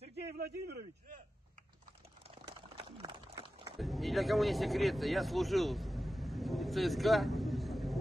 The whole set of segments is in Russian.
Сергей Владимирович! Ни для кого не секрет, я служил в ЦСКА,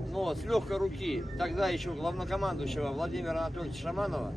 но с легкой руки, тогда еще главнокомандующего Владимира Анатольевича Шаманова,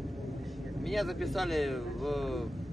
меня записали в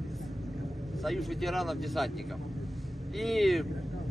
Союз ветеранов-десантников. И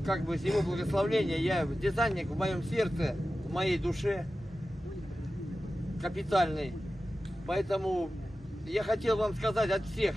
как бы с его благословения я десантник в моем сердце, в моей душе, капитальный. Поэтому я хотел вам сказать от всех,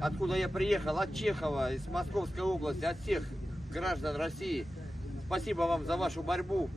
откуда я приехал, от Чехова, из Московской области, от всех граждан России. Спасибо вам за вашу борьбу.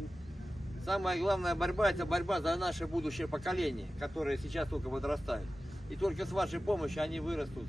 Самая главная борьба – это борьба за наше будущее поколение, которое сейчас только подрастает. И только с вашей помощью они вырастут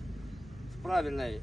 правильной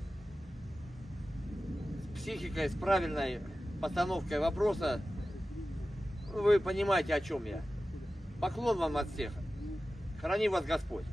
с психикой, с правильной постановкой вопроса. Вы понимаете, о чем я. Поклон вам от всех. Храни вас Господь.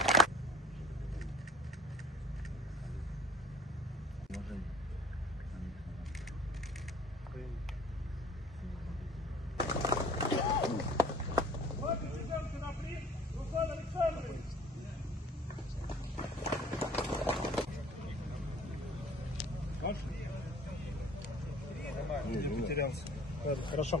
Не потерялся. Ладно, Хорошо.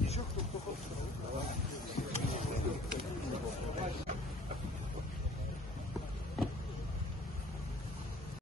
Еще кто, кто хочет?